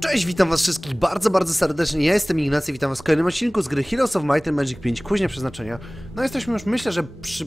Cześć, witam was wszystkich bardzo, bardzo serdecznie. Ja jestem Ignacy, witam was w kolejnym odcinku z gry Heroes of Might and Magic 5, Kuźnia Przeznaczenia. No jesteśmy już, myślę, że przy...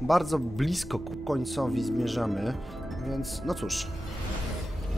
bardzo blisko ku końcowi zmierzamy, więc no cóż.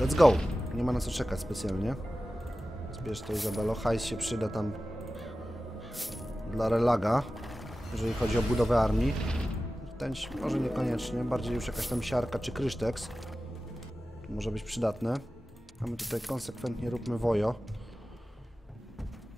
Let's go. Nie ma na co czekać specjalnie. Zbierz to Izabelo, hajs się przyda tam dla relaga, jeżeli chodzi o budowę armii. Rtęć może niekoniecznie, bardziej już jakaś tam siarka czy kryszteks. Może być przydatne. A my tutaj konsekwentnie róbmy wojo.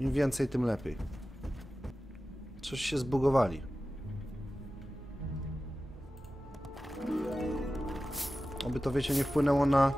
Im więcej, tym lepiej. Coś się zbugowali. Oby to, wiecie, nie wpłynęło na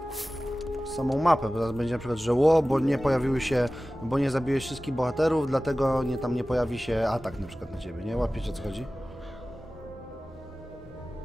samą mapę, teraz będzie na przykład, że ło, bo nie pojawiły się, bo nie zabiłeś wszystkich bohaterów, dlatego nie, tam nie pojawi się atak na przykład na ciebie, nie? Łapiecie co chodzi?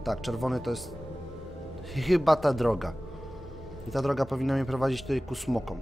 Tak, czerwony to jest chyba ta droga. I ta droga powinna mnie prowadzić tutaj ku smokom.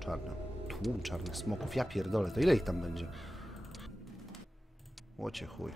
Czarnym. Tłum czarnych smoków. Ja pierdolę, to ile ich tam będzie? Łocie chuj.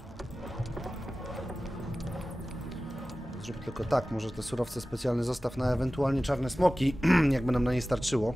Zrób tylko tak, może te surowce specjalne zostaw na ewentualnie czarne smoki, jakby nam na nie starczyło.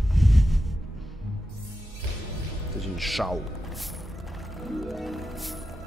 Tydzień szału.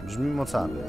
Brzmi mocarnie.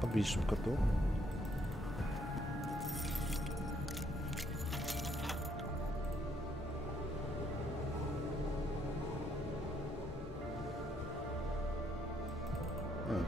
Podbij szybko tu.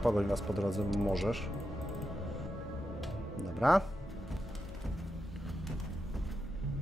Pogoń was po drodze, możesz. Dobra.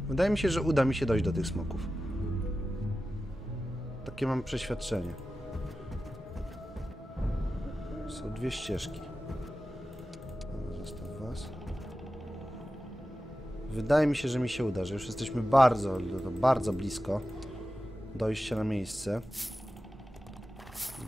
Wydaje mi się, że uda mi się dojść do tych smoków. Takie mam przeświadczenie. Są dwie ścieżki. Zostaw was. Wydaje mi się, że mi się uda, że już jesteśmy bardzo, bardzo blisko dojścia na miejsce.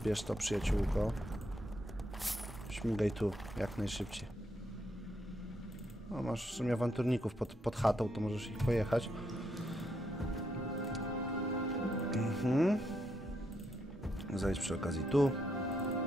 Zbierz to, przyjaciółko. Śmigaj tu, jak najszybciej. No, masz w sumie awanturników pod, pod chatą, to możesz ich pojechać. Mhm. Zajdź przy okazji tu.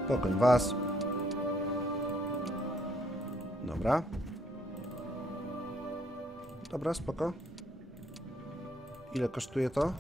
Pogoń was. Dobra. Dobra, spoko. Ile kosztuje to?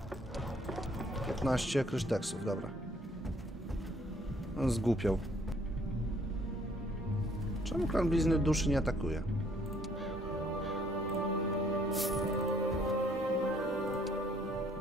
15 kryszteksów, dobra. On zgłupiał. Czemu klan blizny duszy nie atakuje?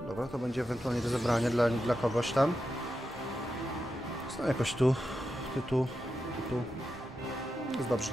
Dobra, to będzie ewentualnie do zebrania dla, dla kogoś tam. No jakoś tu, ty tu, ty tu. Jest dobrze.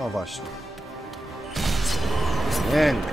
O właśnie. Pięknie.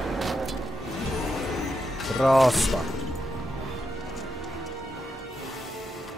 Prosta.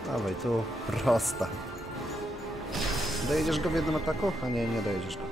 Dawaj tu, prosta. Dojedziesz go w jednym ataku? A nie, nie dojedziesz go.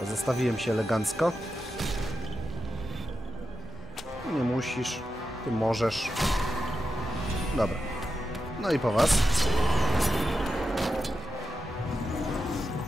Bo zostawiłem się elegancko. Nie musisz. Ty możesz. Dobra. No i po was.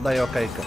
Daję okejkę.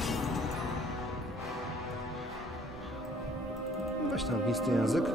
Weź ten ognisty język.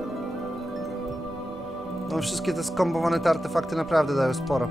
No wszystkie te skombowane te artefakty naprawdę dają sporo.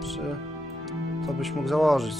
Czy to byś mógł założyć?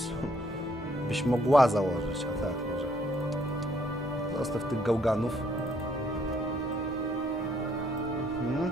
Byś mogła założyć, a tak może. Zostaw tych gałganów. Mhm.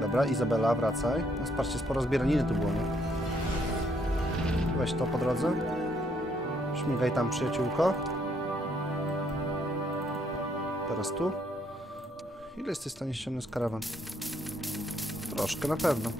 Dobra, Izabela, wracaj. No spatrzcie, sporo zbieraniny tu było, nie? Weź to po drodze. Śmigaj tam, przyjaciółko. Teraz tu. Ile jesteś w stanie ściągnąć karawan? Troszkę, na pewno.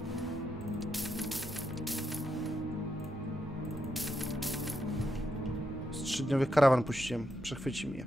Trzydniowych karawan puściłem. Przechwyci mnie.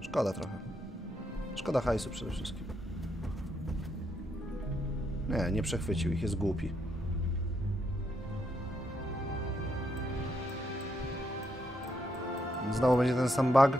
Szkoda trochę. Szkoda hajsu przede wszystkim. Nie, nie przechwycił ich, jest głupi. Znowu będzie ten sam bug?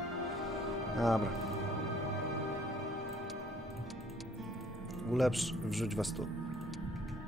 Dobra. Ulepsz, wrzuć was tu.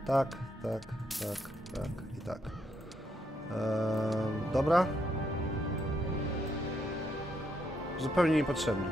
Tak, tak, tak, tak i tak. Eee, dobra. Zupełnie niepotrzebnie.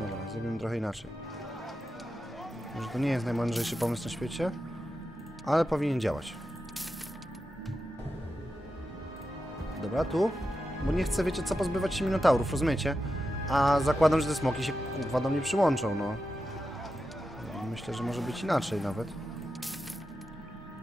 Dobra, zrobimy trochę inaczej. Może to nie jest najmądrzejszy pomysł na świecie, ale powinien działać. Dobra, tu. Bo nie chcę, wiecie co, pozbywać się minotaurów, rozumiecie? A zakładam, że te smoki się kurwa do mnie przyłączą, no. Myślę, że może być inaczej nawet.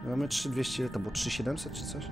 Mamy 3200, to było 3700 czy coś?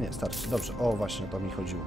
Nie, starczy, dobrze. O, właśnie, o to mi chodziło.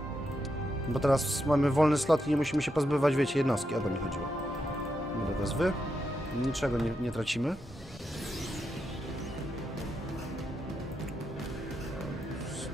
Bo teraz mamy wolny slot i nie musimy się pozbywać, wiecie, jednostki, o to mi chodziło. Dobra, teraz wy. Niczego nie, nie tracimy.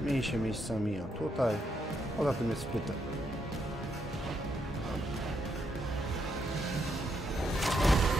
Zmień się miejscami, o tutaj. Poza tym jest wpyte.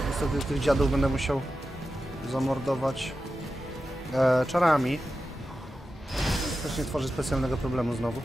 Niestety tych dziadów będę musiał zamordować e, czarami. Też nie tworzy specjalnego problemu znowu.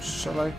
Strzelaj.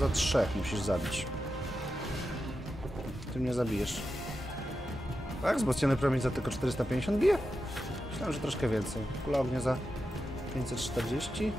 Za trzech musisz zabić. Ty mnie zabijesz. Tak? Wzmocniony promień za tylko 450 bije? Myślałem, że troszkę więcej. Kula ognia za 540.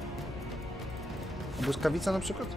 Błyskawica na przykład?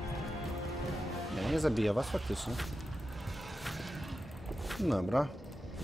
Nie, nie zabija was faktycznie. Dobra.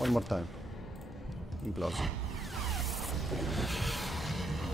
One more time. Implozja.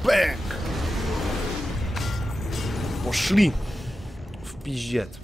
Bang! Poszli! W piździet.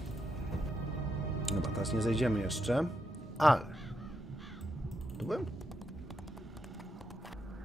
Dobra, teraz nie zejdziemy jeszcze. Ale... Tu byłem?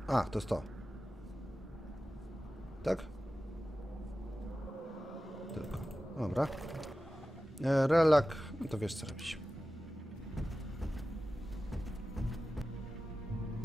A, to jest to. Tak? Tylko. Dobra. E, relak. No to wiesz co robić.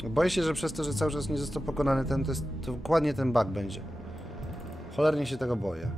Boję się, że przez to, że cały czas nie został pokonany ten test, to dokładnie ten bug będzie. Cholernie się tego boję.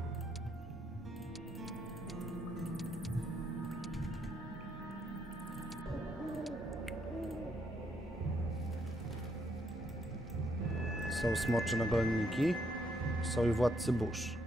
Są smocze nagolniki. Są i władcy burz.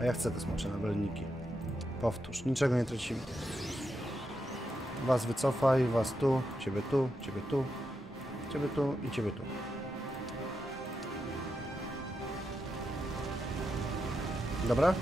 A ja chcę te smocze nagolniki. Powtórz, niczego nie tracimy. Was wycofaj, was tu, ciebie tu, ciebie tu, ciebie tu i ciebie tu. Dobra?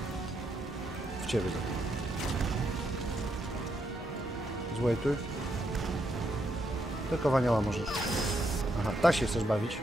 W ciebie za. Złejtuj. Tylko waniała możesz. Aha, tak się chcesz bawić.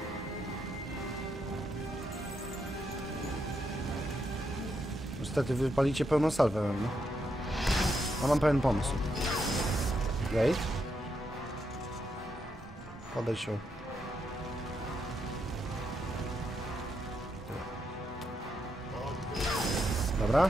Niestety wypalicie pełną salwę we mnie. A mam pewien pomysł. Wait. Podejdź się. Dobra.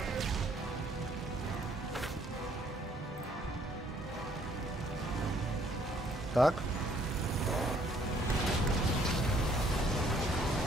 Tak.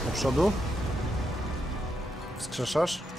Do przodu. Wskrzeszasz.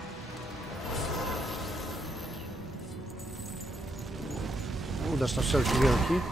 Uderz na wszelki wielki.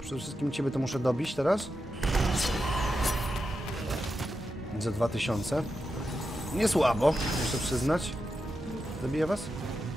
Przede wszystkim ciebie to muszę dobić teraz. Za 2000. Nie słabo, muszę przyznać. Zabiję was?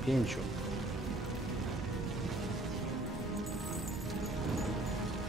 Pięciu.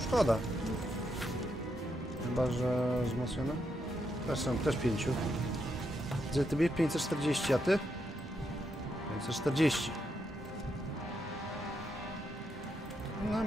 Szkoda. Chyba, że wzmocnione? Też są, też pięciu. Gdzie ty bije 540, a ty? 540.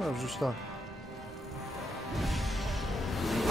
No, wrzuć to.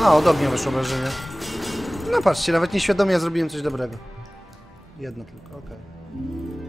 A, od ognia wyszło wrażenie. No patrzcie, nawet nieświadomie zrobiłem coś dobrego. Jedno tylko, okej.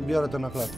Biorę to na klatę.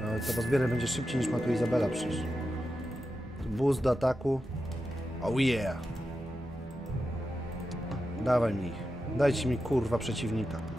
No i to pozbierę będzie szybciej niż ma tu Izabela przecież. Boost do ataku. Oh yeah! Dawaj mi. Dajcie mi kurwa przeciwnika.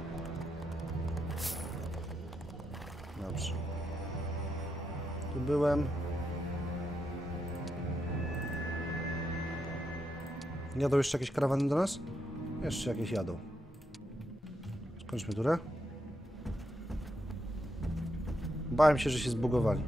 Byłem. Jadą jeszcze jakieś karawany do nas? Jeszcze jakieś jadą. Skończmy turę. Bałem się, że się zbugowali.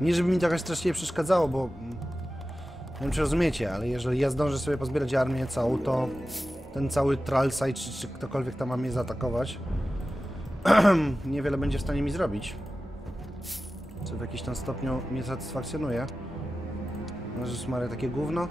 Nie, żeby mi to jakoś strasznie przeszkadzało, bo... mm, Nie wiem, czy rozumiecie, ale jeżeli ja zdążę sobie pozbierać armię całą, to ten cały Tralsaj, czy, czy ktokolwiek tam ma mnie zaatakować, niewiele będzie w stanie mi zrobić. Co w jakimś tam stopniu mnie satysfakcjonuje. Możesz Maria takie gówno?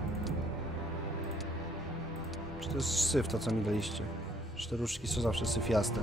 Czy to jest syf, to co mi daliście? Czy te różdżki są zawsze syfiaste?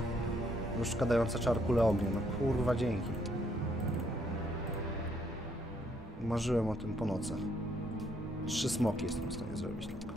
Różdżka dająca czarkule ognia. No kurwa, dzięki. Marzyłem o tym po nocach. Trzy smoki jestem w stanie zrobić tylko.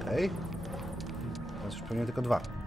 Okej. Teraz już pewnie tylko dwa.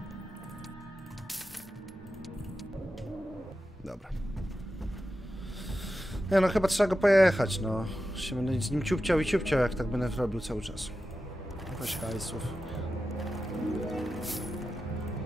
Dobra. Nie no, chyba trzeba go pojechać, no. Się będę z nim ciupciał i ciupciał, jak tak będę robił cały czas. Weź hajsów.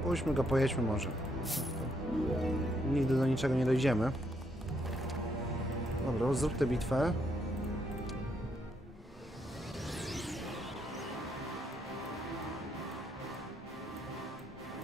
Puśćmy go, pojedźmy może. Nigdy do niczego nie dojdziemy. Dobra, zrób tę bitwę.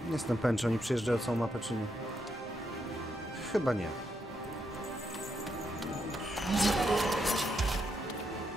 Nie jestem pewien, czy oni przyjeżdżają całą mapę, czy nie. Chyba nie.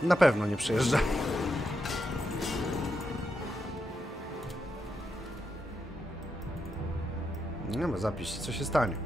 Na pewno nie przyjeżdża. Nie ma zapisz, co się stanie.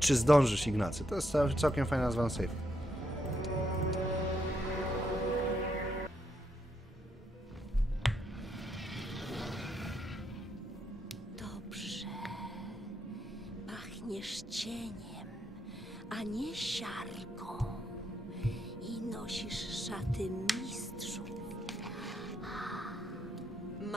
Czy zdążysz, Ignacy? To jest cał- całkiem fajna nazwa na save.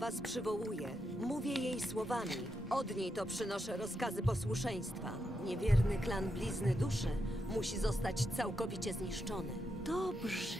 Was przywołuje. Mówię jej słowami. Od niej to przynoszę rozkazy posłuszeństwa. Niewierny klan Blizny Duszy musi zostać całkowicie zniszczony. Dobrze.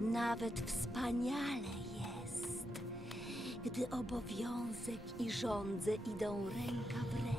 Nawet wspaniale jest, gdy obowiązek i żądze idą ręka w rękę.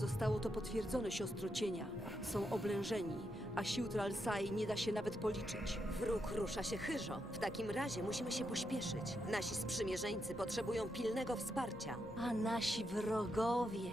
Zostało to potwierdzone, siostro cienia. Są oblężeni, a sił Tralsai nie da się nawet policzyć. Wróg rusza się chyżo. W takim razie musimy się pośpieszyć. Nasi sprzymierzeńcy potrzebują pilnego wsparcia. A nasi wrogowie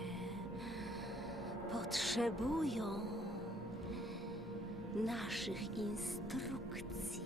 potrzebują naszych instrukcji.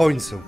Końcu.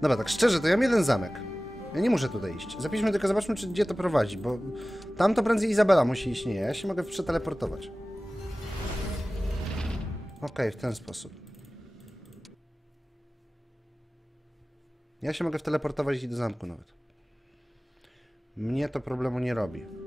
Dobra, tak szczerze, to ja mam jeden zamek. Ja nie muszę tutaj iść. Zapiszmy tylko, zobaczmy, czy, gdzie to prowadzi, bo tam to prędzej Izabela musi iść, nie ja. Się mogę przeteleportować. Okej, w ten sposób. Ja się mogę wteleportować i do zamku nawet. Mnie to problemu nie robi.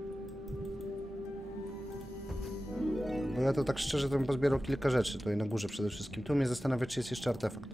Bo ja to tak szczerze to bym pozbierał kilka rzeczy tutaj na górze przede wszystkim. Tu mnie zastanawia, czy jest jeszcze artefakt.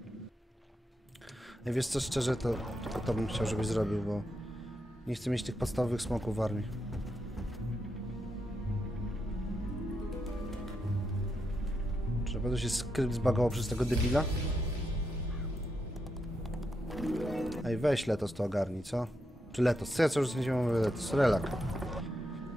I wiesz co, szczerze to tylko to bym chciał, żebyś zrobił, bo nie chcę mieć tych podstawowych smoków w armii. Czy na pewno się skrypt zbagował przez tego debila? Ej, weź Letos to ogarnij, co? Czy Letos? Co ja cały czas nie mówię Letos? Relak.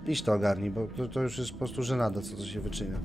Idź to ogarnij, bo to, to już jest po prostu żenada, co to się wyczynia.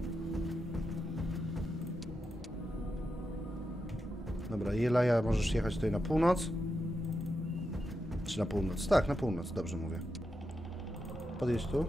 Dobra, Jelaja, możesz jechać tutaj na północ. Czy na północ? Tak, na północ, dobrze mówię. Podjedź tu.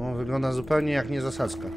O, wygląda zupełnie jak nie zasadzka.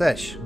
Jesteś.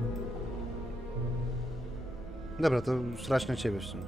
Dobra, to strać na ciebie w sumie.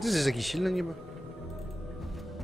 Ty jesteś jakiś silny niby?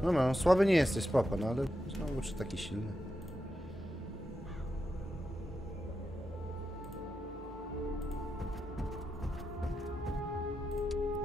No no, słaby nie jesteś, spoko, no ale znowu czy taki silny?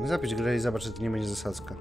Zapisz grę i zobacz, czy to nie będzie zasadzka.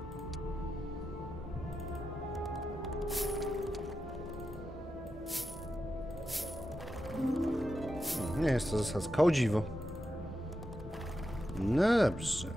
To zasadzka, o dziwo. No dobrze.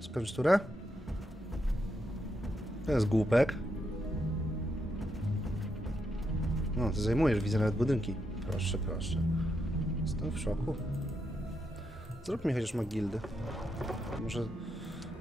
Sprawdź turę. To jest głupek. No, ty zajmujesz, widzę nawet budynki. Proszę, proszę. Jestem w szoku. Zrób mi chociaż Magildy. Może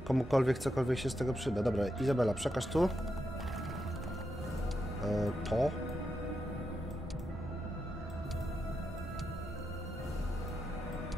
komukolwiek cokolwiek się z tego przyda. Dobra, Izabela, przekaż tu. E, to.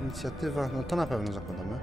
Inicjatywa, no to na pewno zakładamy.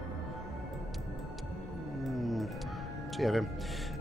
Mm, czy ja wiem.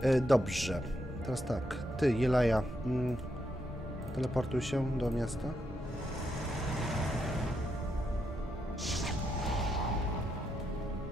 E, dobrze. Teraz tak. Ty, Jelaja. Mm, teleportuj się do miasta.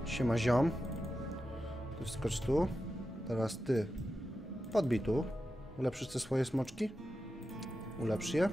Siema ziom. Ty wskocz tu. Teraz ty. Podbij tu. Ulepszysz te swoje smoczki? Ulepsz je.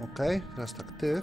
Okej, teraz tak ty.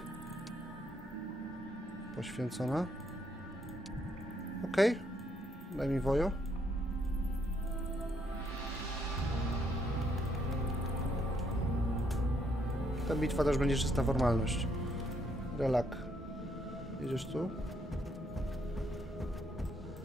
Poświęcona. Okej. Daj mi wojo. Ta bitwa też będzie czysta formalność. Relak. Jedziesz tu?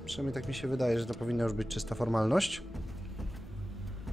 Przynajmniej tak mi się wydaje, że to powinna już być czysta formalność.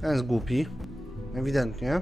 Ten jest głupi. Ewidentnie.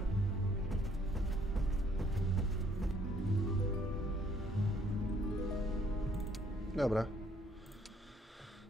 Dobra.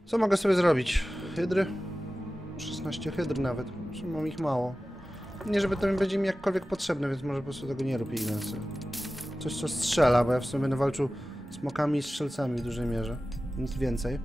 Co mogę sobie zrobić? Hydry? 16 hydr nawet. Mam ich mało? Nie, żeby to mi będzie mi jakkolwiek potrzebne, więc może po prostu tego nie rób Ignacy. Coś, co strzela, bo ja w sumie będę walczył smokami i strzelcami w dużej mierze. Nic więcej.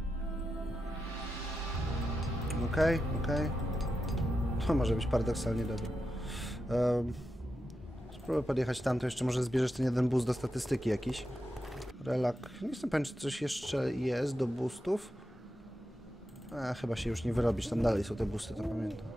Okej, okej. To może być paradoksalnie dobre. Um, spróbuję podjechać tam, to jeszcze może zbierzesz ten jeden boost do statystyki jakiś. Relak. Nie jestem pewien, czy coś jeszcze jest do boostów. A, chyba się już nie wyrobisz, tam dalej są te boosty, to pamiętam.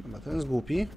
Dobra, ten jest głupi.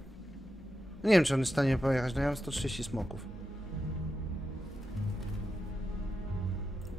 Nie wiem, czy on jest w stanie pojechać, no ja mam 130 smoków.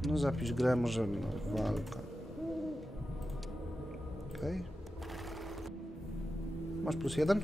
No zapisz grę, może no, walka. Okej. Masz plus jeden?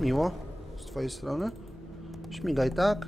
Miło z twojej strony. Śmigaj tak.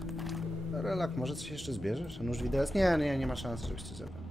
Relak, może coś jeszcze zbierzesz? A nóż widelec? Nie, nie, nie ma szans, żebyś coś zebrał.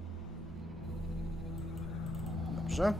Dobrze.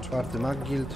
Czwarty Mag Guild.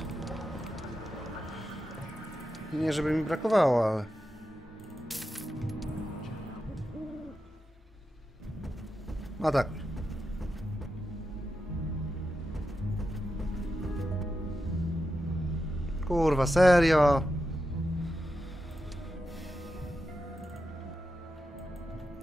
Nie, żeby mi brakowało, ale... Atakuj. Kurwa, serio?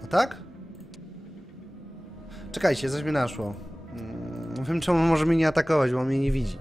No tak? Czekajcie, coś mi naszło. Mm, Wiem, czemu może mnie nie atakować, bo mnie nie widzi.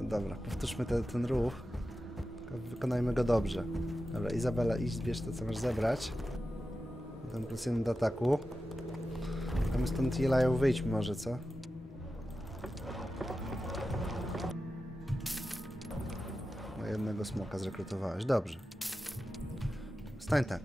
E, dobra, powtórzmy te, ten ruch. Wykonajmy go dobrze. Dobra, Izabela, idź, zbierz to, co masz zebrać. Ten plus jeden do ataku. A my stąd Jelają wyjdźmy może, co? Jednego smoka zrekrutowałeś. Dobrze. Stań tak.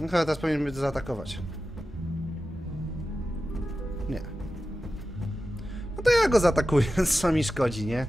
No chyba teraz powinien być zaatakować. Nie. No to ja go zaatakuję, co mi szkodzi, nie?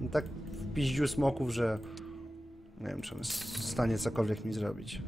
No tak w piździu smoków, że... Nie wiem, czy on jest w stanie cokolwiek mi zrobić.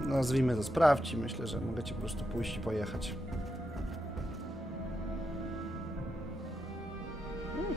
No, Nazwijmy to sprawdź myślę, że mogę ci po prostu pójść i pojechać.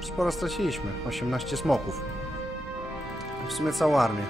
Sporo straciliśmy. 18 smoków. W sumie całą armię.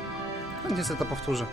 Chętnie sobie to powtórzę.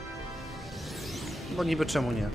Bo niby czemu nie.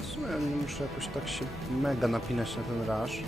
W sumie nie muszę jakoś tak się mega napinać na ten rush.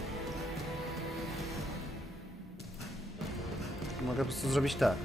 Mogę po prostu zrobić tak.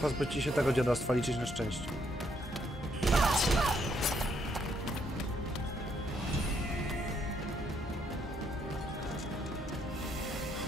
Pozbyć ci się tego dziadostwa, liczyć na szczęście.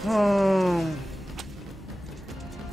Hmm.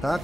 Tak?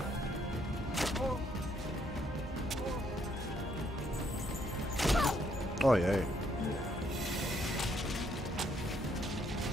Ojej.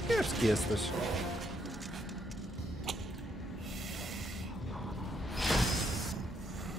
Kiepski jesteś.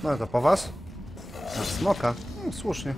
No to po was? A, smoka. No, słusznie.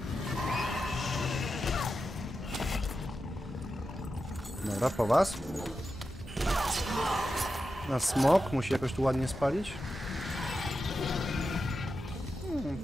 Dobra, po was. Na smok musi jakoś tu ładnie spalić.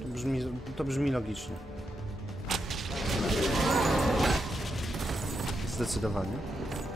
To brzmi, to brzmi logicznie. Zdecydowanie.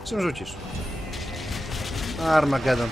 Czym rzucisz? Armageddon.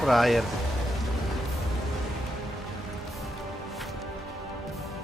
Frajer.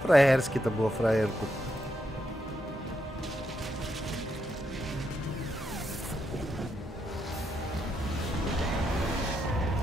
Frajerskie to było frajerku.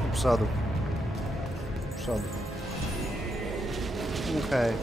Do przodu. Do przodu. Okej.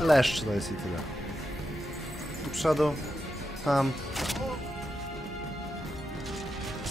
Leszcz to jest i tyle. Do przodu. Tam.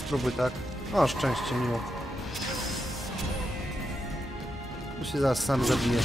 Spróbuj tak. O, szczęście, miło. Tu się zaraz sam zabije.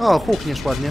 O, hukniesz ładnie.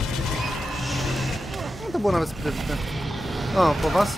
No, to było nawet sprytne. O, po was?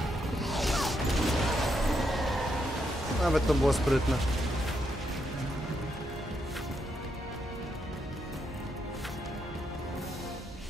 Nawet to było sprytne.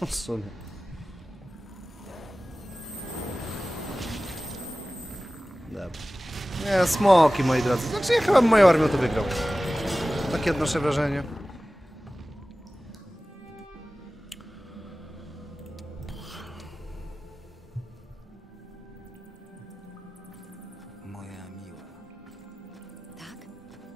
W sumie. Nie, smoki, moi drodzy. Znaczy, ja chyba moją armią to wygrał. Takie odnoszę wrażenie. Moja miła, Tak?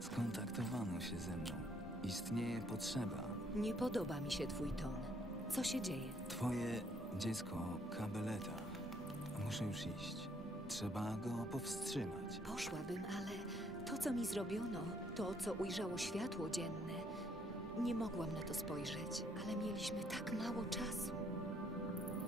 skontaktowano się ze mną. Istnieje potrzeba. Nie podoba mi się twój ton. Co się dzieje? Twoje dziecko Kabeleta. Muszę już iść. Trzeba go powstrzymać. Poszłabym, ale to, co mi zrobiono, to, co ujrzało światło dzienne, nie mogłam na to spojrzeć, ale mieliśmy tak mało czasu.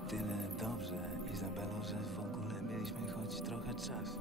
Tyle dobrze, Izabelo, że w ogóle mieliśmy choć trochę czasu.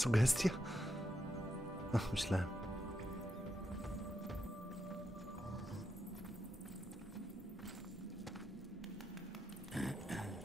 Sugestia? No, myślałem.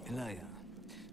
Elaja,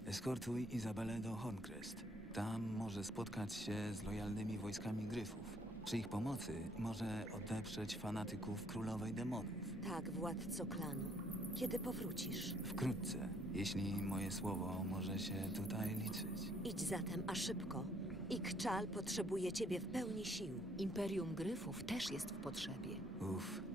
eskortuj Izabelę do Horncrest. Tam może spotkać się z lojalnymi wojskami Gryfów. Przy ich pomocy może odeprzeć fanatyków Królowej Demonów. Tak, władco klanu. Kiedy powrócisz? Wkrótce, jeśli moje słowo może się tutaj liczyć. Idź zatem, a szybko. Ikczal potrzebuje ciebie w pełni sił. Imperium Gryfów też jest w potrzebie. Uff,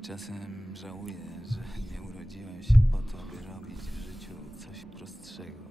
czasem żałuję, że nie urodziłem się po to, by robić w życiu coś prostszego.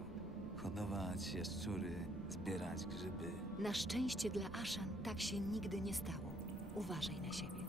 Hodować jaszczury, zbierać grzyby. Na szczęście dla Ashan tak się nigdy nie stało. Uważaj na siebie.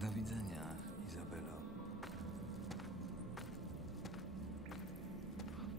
Do widzenia, Izabelo.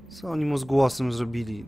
Co oni mu z głosem zrobili?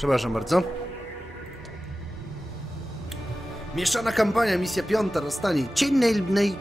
Przepraszam bardzo. Mieszana kampania, misja piąta, rozstanie. Cień naj, naj,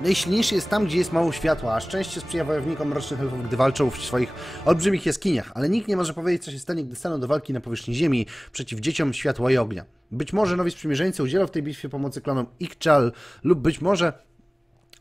najsilniejszy jest tam, gdzie jest mało światła, a szczęście sprzyja wojownikom mrocznych elfów, gdy walczą w swoich olbrzymich jaskiniach. Ale nikt nie może powiedzieć, co się stanie, gdy staną do walki na powierzchni ziemi przeciw dzieciom światła i ognia. Być może nowi sprzymierzeńcy udzielą w tej bitwie pomocy klanom Ikczal lub być może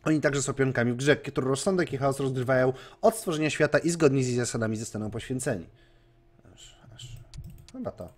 oni także są pionkami w grze, które rozsądek i chaos rozgrywają od stworzenia świata i zgodnie z jej zasadami zostaną poświęceni. Chyba to.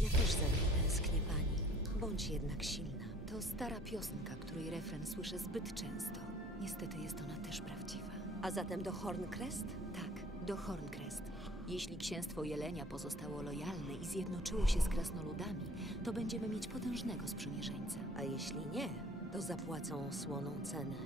Ja też za nią tęsknię, pani. Bądź jednak silna. To stara piosenka, której refren słyszę zbyt często. Niestety jest ona też prawdziwa. A zatem do Horncrest? Tak, do Horncrest. Jeśli księstwo Jelenia pozostało lojalne i zjednoczyło się z krasnoludami, to będziemy mieć potężnego sprzymierzeńca. A jeśli nie, to zapłacą słoną cenę.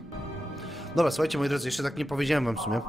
Dobra, słuchajcie moi drodzy, jeszcze tak nie powiedziałem wam w sumie.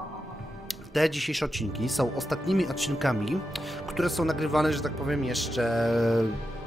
Te dzisiejsze odcinki są ostatnimi odcinkami, które są nagrywane, że tak powiem, jeszcze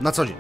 na co dzień.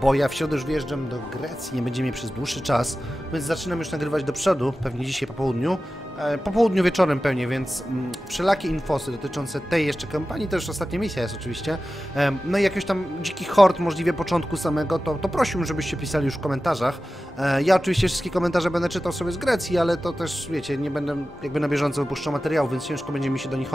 Bo ja w środę już wyjeżdżam do Grecji, nie będzie mnie przez dłuższy czas, więc zaczynam już nagrywać do przodu, pewnie dzisiaj po południu. E, po południu wieczorem pewnie, więc mm, wszelakie infosy dotyczące tej jeszcze kampanii, to już ostatnia misja jest oczywiście. Em, no i jakiś tam dziki hord, możliwie początku samego, to, to prosiłbym, żebyście pisali już w komentarzach. E, ja oczywiście wszystkie komentarze będę czytał sobie z Grecji, ale to też, wiecie, nie będę jakby na bieżąco wypuszczał materiału, więc ciężko będzie mi się do nich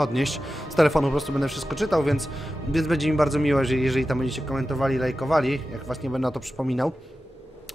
odnieść. Z telefonu po prostu będę wszystko czytał, więc, więc będzie mi bardzo miło, jeżeli, jeżeli tam będziecie komentowali, lajkowali, jak was nie będę o to przypominał.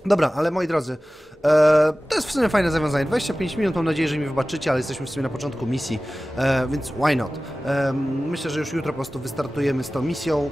Dobra, ale moi drodzy, e, to jest w sumie fajne zawiązanie. 25 minut, mam nadzieję, że mi wybaczycie, ale jesteśmy w sumie na początku misji, e, więc why not? E, myślę, że już jutro po prostu wystartujemy z tą misją.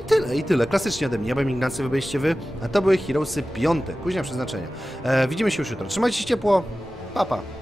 I tyle, i tyle. Klasycznie ode mnie. Ja byłem Ignacy, wy wy, a to były Heroesy piąte, kuźnia przeznaczenia. E, widzimy się już jutro. Trzymajcie się ciepło, pa pa.